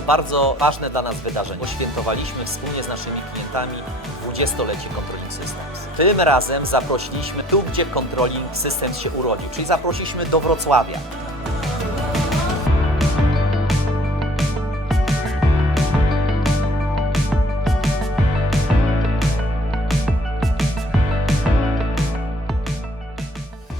bardzo ważne dla nas wydarzenie. Poświętowaliśmy wspólnie z naszymi klientami 20-lecie Controlling Systems. Tym razem zaprosiliśmy tu, gdzie Controlling Systems się urodził, czyli zaprosiliśmy do Wrocławia.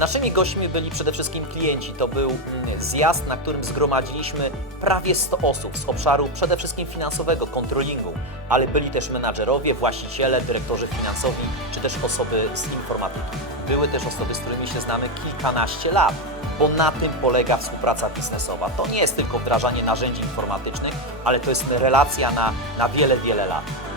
Naszymi gośćmi byli przede wszystkim klienci. To był mm, zjazd, na którym zgromadziliśmy prawie 100 osób z obszaru przede wszystkim finansowego, kontrolingu, ale byli też menadżerowie, właściciele, dyrektorzy finansowi, czy też osoby z informatyki. Były też osoby, z którymi się znamy kilkanaście lat, bo na tym polega współpraca biznesowa. To nie jest tylko wdrażanie narzędzi informatycznych, ale to jest relacja na, na wiele, wiele lat.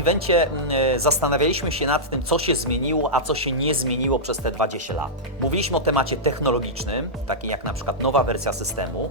Evencie mm, zastanawialiśmy się nad tym, co się zmieniło, a co się nie zmieniło przez te 20 lat. Mówiliśmy o temacie technologicznym, takim jak na przykład nowa wersja systemu.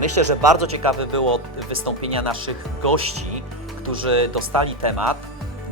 Myślę, że bardzo ciekawe było wystąpienia naszych gości, którzy dostali temat.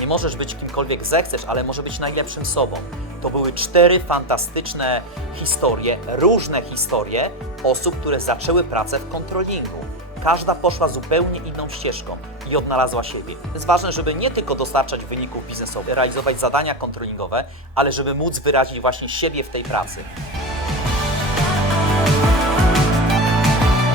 Nie możesz być kimkolwiek zechcesz, ale może być najlepszym sobą. To były cztery fantastyczne historie, różne historie osób, które zaczęły pracę w kontrolingu. Każda poszła zupełnie inną ścieżką i odnalazła siebie. Jest ważne, żeby nie tylko dostarczać wyników biznesowych, realizować zadania kontrolingowe, ale żeby móc wyrazić właśnie siebie w tej pracy.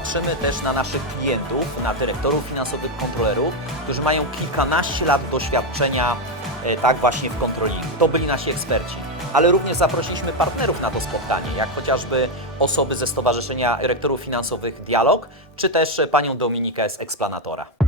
Patrzymy też na naszych klientów, na dyrektorów finansowych, kontrolerów, którzy mają kilkanaście lat doświadczenia e, tak właśnie w kontrolingu. To byli nasi eksperci. Ale również zaprosiliśmy partnerów na to spotkanie, jak chociażby osoby ze Stowarzyszenia Dyrektorów Finansowych Dialog, czy też e, panią Dominikę z Explanatora.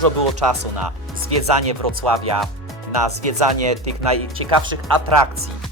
Dużo było czasu na zwiedzanie Wrocławia, na zwiedzanie tych najciekawszych atrakcji.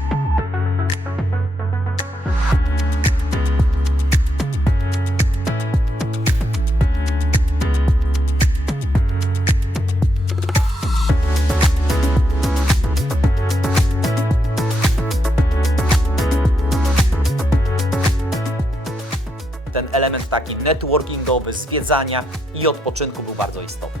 Ten element taki networkingowy, zwiedzania i odpoczynku był bardzo istotny.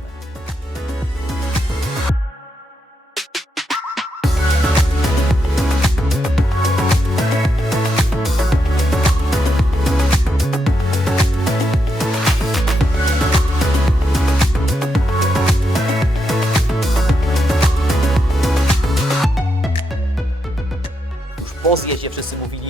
Po zjeździe wszyscy mówili,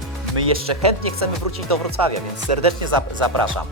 jeszcze chętnie chcemy wrócić do Wrocławia, więc serdecznie zap- zapraszam.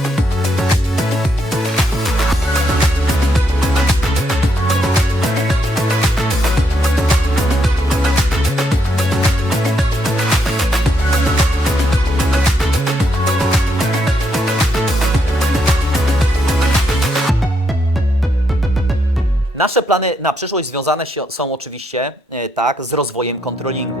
Nasze plany na przyszłość związane są oczywiście e, tak z rozwojem kontrolingu.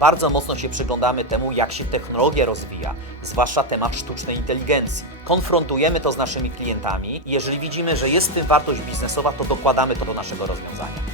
Bardzo mocno się przyglądamy temu, jak się technologia rozwija, zwłaszcza temat sztucznej inteligencji. Konfrontujemy to z naszymi klientami i jeżeli widzimy, że jest w tym wartość biznesowa, to dokładamy to do naszego rozwiązania.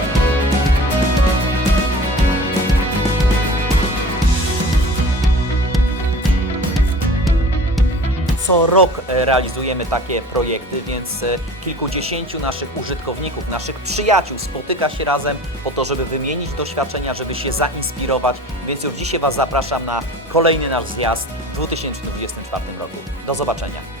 Co rok e, realizujemy takie projekty, więc e, kilkudziesięciu naszych użytkowników, naszych przyjaciół spotyka się razem po to, żeby wymienić doświadczenia, żeby się zainspirować. Więc już dzisiaj Was zapraszam na kolejny nasz zjazd w 2024 roku. Do zobaczenia.